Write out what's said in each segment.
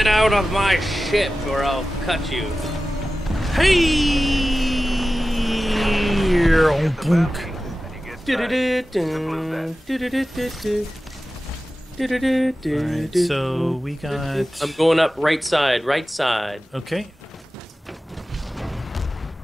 Get out of my ship or I'll cut you. Hey! Oh. Alright, so we got. I'm going up right side, right side. Okay.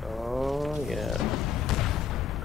Oh, yeah.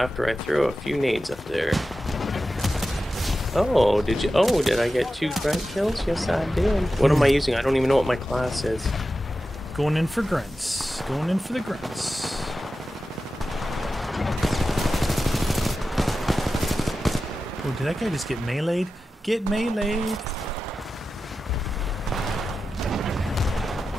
After I throw a few nades up there. Oh, did you? Oh, did I get two grunt kills? Yes, I did. What am I hmm. using? I don't even know what my class is. Going in for grunts. Going in for the grunts. Oh, did that guy just get meleeed? Get meleeed.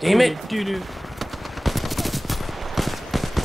Damn it! Doo-doo.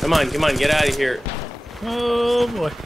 Come on, come on, get out of here. Oh boy.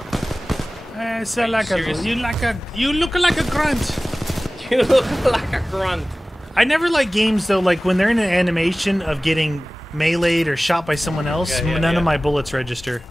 Eh, Are like you a you like a you look like a grunt. You look like a grunt. I never like games though, like when they're in an animation of getting meleeed or shot by someone else, Yeah, yeah, none yeah. of my bullets register.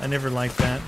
I never like that.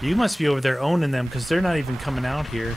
You must be over there owning them because they're not even coming out here.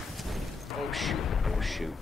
Oh shoot! Oh shoot!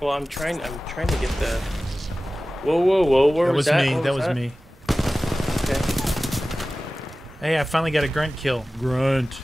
Well, I'm trying. I'm trying to get the. Whoa, whoa, whoa! Where that was, was, that? me. What That was me. Okay. Hey, I finally got a grunt kill. Grunt.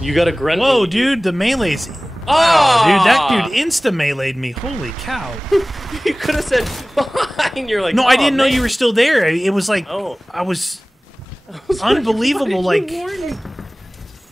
You got a grunt. Whoa, dude, the melee's. Oh, Dude, that dude insta meleeed me. Holy cow. You could have said behind. You're like. No, I "Oh, didn't know you were still there. It was like Oh. I was I was unbelievable, why like- you warn me?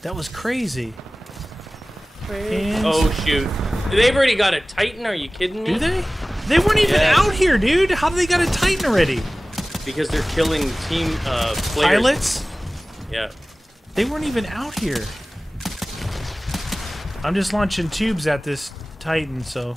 that was crazy. And- Oh shoot! They've already got a Titan. Are you kidding me? Do they? They weren't even Yeah. out here, dude. How do they got a Titan already? Because they're killing team uh, players. Pilots? Yeah. They weren't even out here. I'm just launching tubes at this Titan, so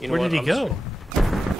You know where what? did he I'm go?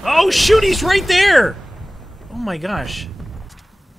Oh shoot, he's right there! Oh my gosh.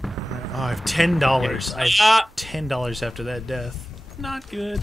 Oh, I have ten dollars. I have Ah. ten dollars after that death. Not good.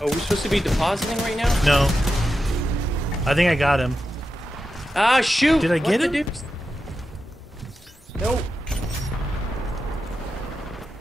Are we supposed to be depositing right now? No. I think I got him. Ah, shoot! Did I What get the him? Deuce? Nope.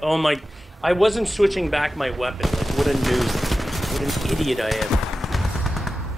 Oh my! I wasn't switching back my weapon. Like what a noob! What an idiot I am!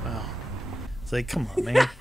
Wow. It's like, come on, man.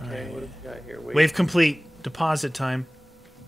Okay, what have we got here? Wait, Wave complete. Deposit time.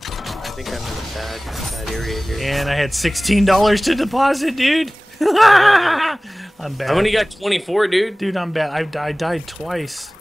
I think I'm in a bad, bad area here. And I had sixteen dollars to deposit, dude. I'm bad. I only got 24, dude. Dude, I'm bad. I, I died twice.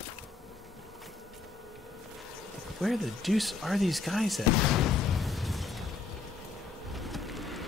Where the deuce are these guys at?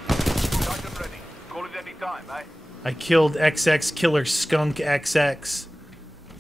Titan ready. Call it any time, eh? I killed XX Killer Skunk XX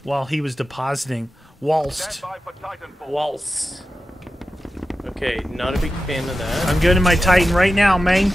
while he was depositing. Waltzed. Stand by for Titanfall. Waltz. Okay, not a big fan of that. I'm going to my Titan right now, man.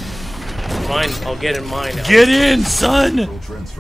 Mine, I'll get in mine. Now. Get in, son!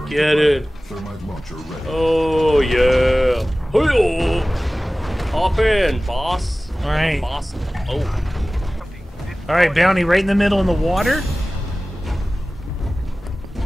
Get it. Thermite launcher ready. Oh yeah. Hey Hop in, boss. All right. Boss. Oh. All right, Bounty right in the middle in the water.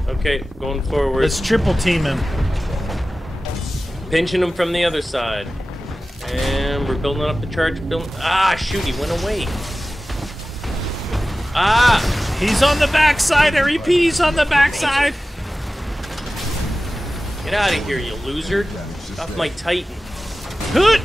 Okay, going forward. Let's triple team him. Pinching him from the other side. And we're building up the charge. Building. Ah, shoot! He went away. Ah! He's on the backside. He's on the backside. Get out of here, you loser! Off my Titan. Hood!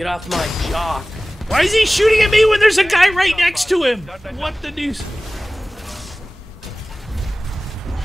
Get off my jock. Why is he shooting at me when there's a guy right next to him? What the deuce?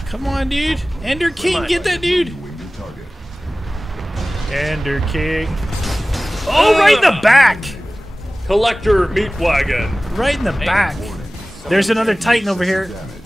Come on, dude. Ender King, get that dude. Wing your target. Ender King. Oh, right in the back. Collector meat wagon. Right in the back. There's another Titan over here. Damage.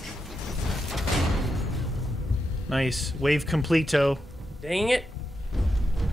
Nice. Wave completo. Dang it!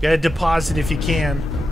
Gotta deposit if you can.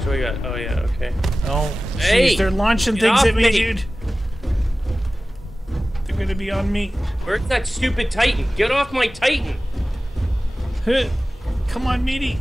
How much do I got? Oh yeah, okay. Oh, jeez, Hey, they're launching things at me, me. dude. They're gonna be on me. Where's that stupid Titan? Get off my Titan! Come on, meaty.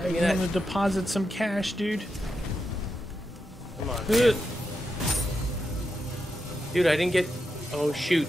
I me that. want to deposit some cash, dude. Come on, Huh. man. dude. I didn't get. Oh shoot!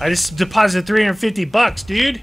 I just deposited 350 bucks, dude.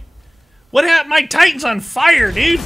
What happened? My Titan's on fire, dude.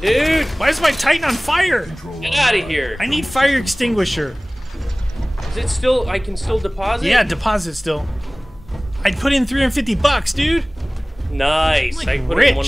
Dude, Why is my Titan on fire? get out of here. I need fire extinguisher. Is it still, I can still deposit? Yeah, deposit still. I'd put in 350 bucks, dude. Nice. Like I put rich. in one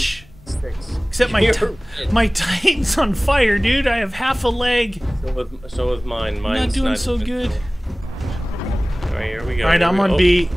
six. Except my You're ti- rich. my Titan's on fire, dude. I have half a leg. So with, so with mine. I'm Mine's not doing so good. All right, here we go. All right, here I'm on go. B.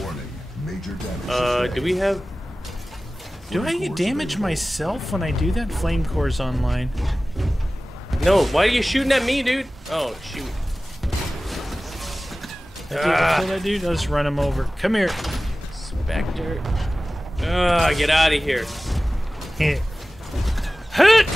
Warning. Major damage. Uh, do we have? Do I damage myself when I do that? Flame core's online. No. Why are you shooting at me, dude? Oh shoot. That dude, Ah. kill that dude. Let's run him over. Come here. Spectre. Ah, get out of here. Hit. Hit.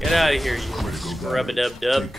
Get out of here, you Critical scrub a dub dub.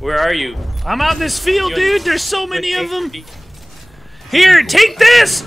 Where are you? I'm out in this field, You- dude. There's so many of them. Here, take this.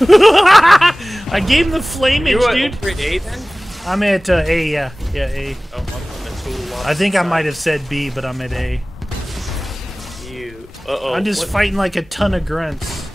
I gave him the flame itch, at dude. A then? I'm at uh, A, yeah. Yeah, A. Oh, I'm on the tool I think I might have said B, but I'm at A. You. Uh oh. I'm just what? fighting like a ton of grunts.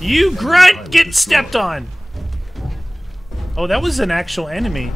You grunt, get stepped on. Oh, that was an actual enemy.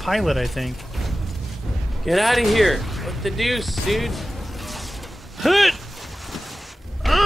Pilot, I think. Get out of here. What the deuce, dude? Hut!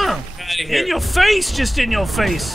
Uh, Get out of in your face, just in your face.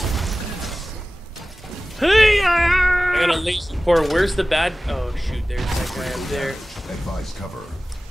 Hey, I got a uh, laser core. Where's the bad? Oh shoot, there's that guy up there. Advise cover.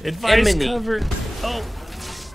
Advice Emily. cover. Oh,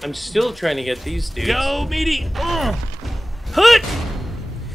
I'm still trying to get these dudes. go, meaty. Uh. Hut!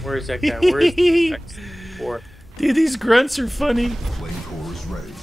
Where is that guy? Where's X4? Dude, these grunts are funny. Flame core is ready.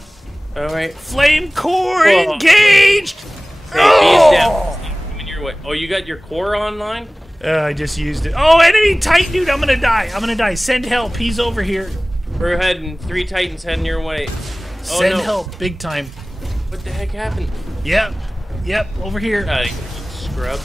All right. Flame core Oh. engaged! Hey, Oh! he's down. Coming your way. Oh, you got your core online? Uh, I just used it. Oh, enemy tight, dude. I'm gonna die. I'm gonna die. Send help. He's over here. We're heading. Three titans heading your way. Oh Send no. help. Big time. What the heck happened? Yep. Yep. Over here. Uh, scrub.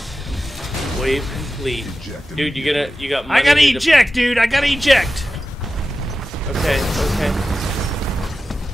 Wave complete. Eject Dude, you gonna you got money I gotta to eject, dude. I gotta eject. Okay, okay.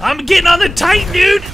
I'm getting on the tight, dude.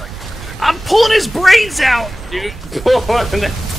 I'm pulling his brains out. Dude, pull on that.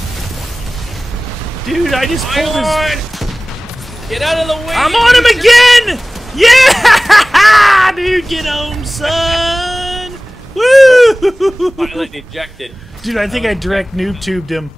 Dude, I just pulled his. Get out of the way! I'm on him again! Yeah! Dude, get home, son! Woo! Pilot ejected. Dude, I think I direct noob tubed him.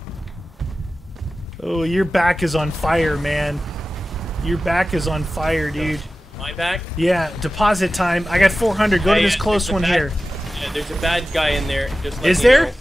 Oh, your back is on fire, man. Your back is on fire, dude. My back? Yeah, deposit time. I got 400. Go to this close one bad- here. Yeah, there's a bad guy in there. Just Is there? know.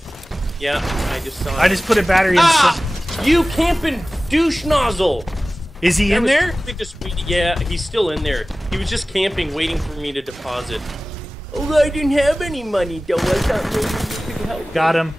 Yeah, I just saw. I him. just put a battery in. You camping douche nozzle! Is he That in was there? probably Just waiting- yeah, he's still in there. He was just camping, waiting for me to deposit. Oh, I didn't have any money, though. I thought maybe you could help. Got him.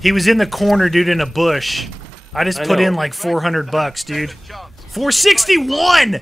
He was in the corner, dude, in a bush. I just I put know. in like 400 bucks, dude. 461!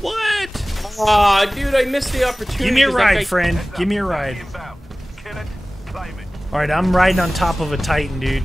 What? Ah, dude, I missed the opportunity. Give me a 'cause that ride, friend. Give me a ride. Inbound. Kill it. Claim it. All right, I'm riding on top of a Titan, dude.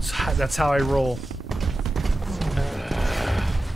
That's how- That's how I roll.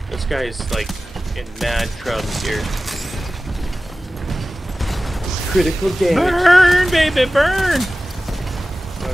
This guy is like in mad trouble here. Critical damage. Burn, baby, burn!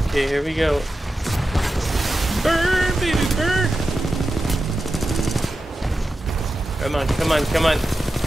Okay, here we go. Burn, baby, burn! Come on, come on, come on.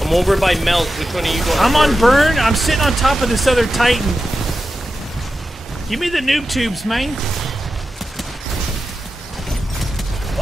I'm over by melt. Which one are you going? I'm on burn. I'm sitting on top of this other Titan. Give me the noob tubes, man.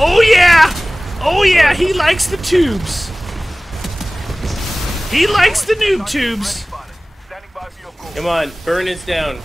Oh yeah! Oh yeah, he likes the tubes. He likes the noob tubes. Spotted. Standing by for your call. Come on, burn is down.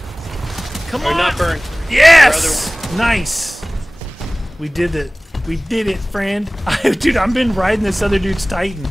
Come Or on. not burn. Yes! Nice. We did it. We did it, friend. Dude, I've been riding this other dude's Titan.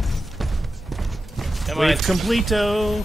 Come on. Completo.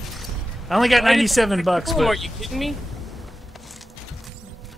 I only got Why 97 bucks, Oh, are you kidding me?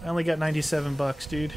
I only got 97 bucks, dude.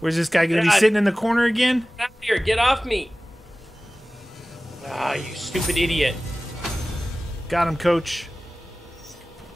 Where's this guy gonna be sitting in the corner again? Get out here, get off me. Ah, you stupid idiot. Got him, coach.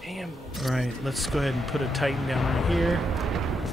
Damn. All right, let's go ahead and put a Titan down right here.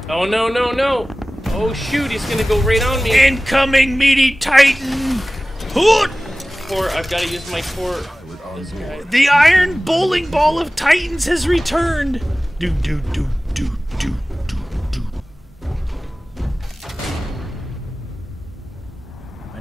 Oh no, no, no. Oh shoot, he's gonna go right on me. Incoming meaty Titan. Hoot! Core, I've got to use my core. Pilot on This guy. board. The iron bowling ball of Titans has returned. Do do do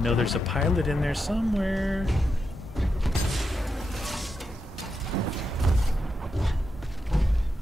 I know there's a pilot in there somewhere.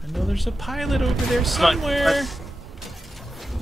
I know there's a pilot over there somewhere.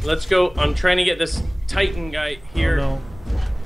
Let's go. I'm trying to get this Titan guy here. Oh,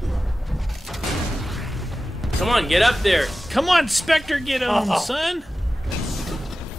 no. Come on, get up there. Come on, Spectre, get on, Uh-uh. son.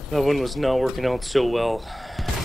That one was not working out so well.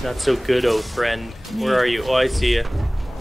Not so good, oh friend. Where mm. are you? Oh, I see you.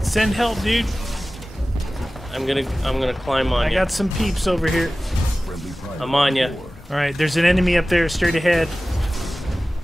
Send help, dude. I'm gonna, I'm gonna climb on you. I you. got some peeps over here. I'm on ya. board. All right, there's an enemy up there, straight ahead.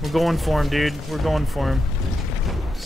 We're going for him, dude. We're going for him.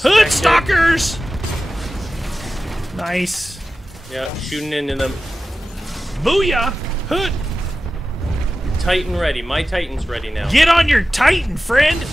Hood stalkers! Nice. Yeah, shooting into them. Booyah! Hood! Titan ready. My Titan's ready now. Get on your Titan, friend!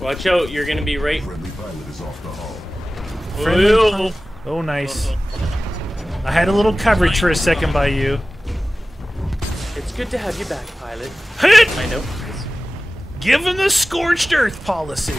Watch out, you're gonna be right. Friendly pilot is off the hull. Friendly Whoa. pilot. Oh, nice. I had a little coverage for a second by you. It's good to have you back, pilot. Hood! I know. Give him the scorched earth policy.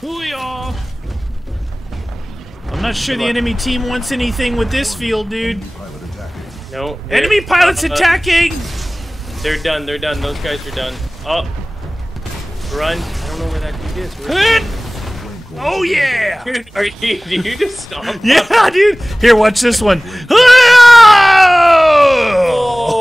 Hoo-yah! I'm not sure the enemy team wants anything with this field, dude. No. Enemy pilots uh, attacking! They're done. They're done. Those guys are done. Up. Run. I don't know where that dude is. Flamethrower. Oh yeah! Dude, are you? Do you just stomp? Yeah, dude. Here, watch this one.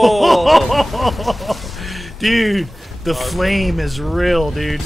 Oh. dude, the flame is real, dude.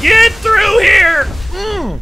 Get through here! Mm.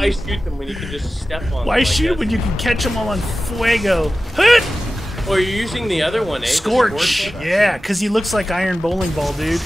I shoot them when you can just step on them. Why I shoot guess. when you can catch them all on fuego? Hood! Or you're using the other one, eh? Scorch! Yeah, because he looks like Iron Bowling Ball, dude.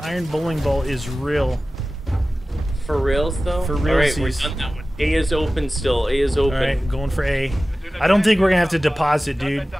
Iron Bowling Ball is real. For reals, though? For Alright, we're done that one. A is open still. A is open. Alright, going for A. I don't think we're gonna have to deposit, dude.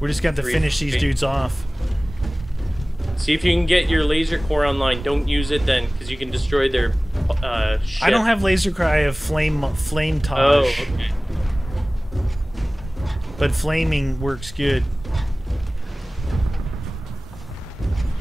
We're just gonna have to finish these dudes off. See if you can get your laser core online. Don't use it then, because you can destroy their uh, ship. I don't have laser cry. I have flame flame taj. Oh, okay. but flaming works good.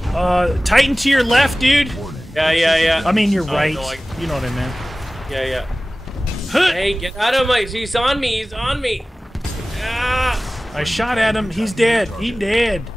Uh, Titan to your left, dude. Warning. Yeah, yeah, yeah. I mean your Oh, right. no, I- You know what I mean. yeah, yeah. Hey, get out of my. He's on me. He's on me. Ah! I shot at him. He's dead. He dead.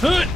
Huh!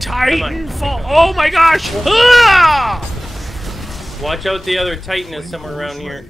Titan fall. Oh my gosh! Ah! Watch out, the other Titan is somewhere around here.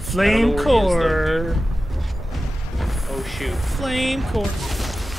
Flame I don't know core. Oh shoot. Flame core.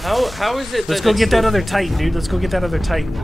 How how is it? Let's that go get that other Titan, dude. Let's go get that other Titan.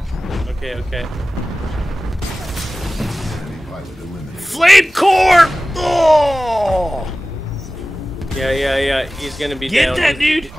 Okay, okay. Enemy. Flame core! Oh! Yeah, yeah, yeah. He's gonna be Get down. that, dude!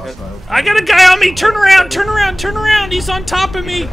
I got a guy on me! Turn around! Turn around! Turn around! He's on top of me!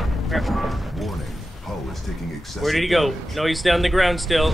Warning. Hull is taking excessive Where did he go? No, he's down the ground still.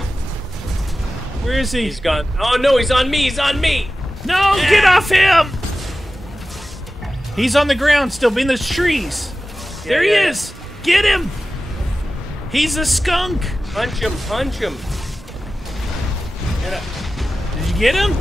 Where is he? He's gone. Oh no, he's on me. He's on me. No! Get off him! He's on the ground still, in the trees. there he yeah, yeah. is! Get him! He's a skunk! Punch him. Punch him. Get up. Did you get him?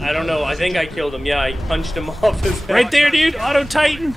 I don't know. I think I killed him. Yeah, I punched him off his head. Right there, dude. Auto Titan.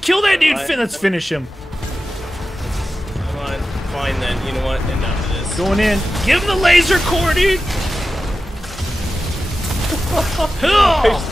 Kill that dude. Fin- Let's finish him. Come on. Fine then. You know what? Enough of this. Going in. Give him the laser core, dude.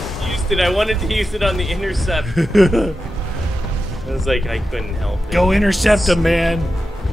I used it. I wanted to use it on the intercept. I was like, I couldn't help it. Go intercept him, man.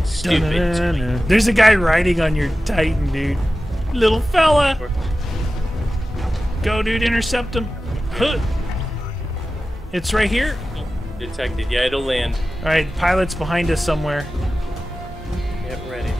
Stupid. There's a guy riding on your Titan, dude. Little fella. Go, dude. Intercept him. Huh. It's right here. Detected. Yeah, it'll land. All right, pilot's behind us somewhere. Get ready.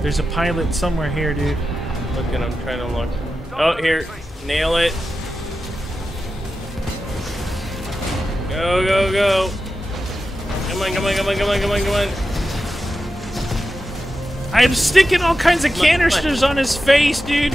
There's a pilot somewhere here, dude. Looking. I'm trying to look. Oh, here. Nail it. Go, go, go. Come on, come on, come on, come on, come on, come on. I'm sticking all kinds of Come on, on. canisters on his face, dude.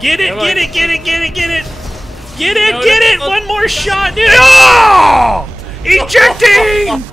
Get it, get it, get it, get it, get it. Get it, No, get no, it. no. One more shot, dude. Oh! Ejecting!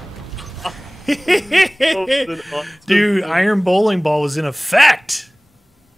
Dude, Iron Bowling Ball was in effect.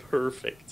Perfect.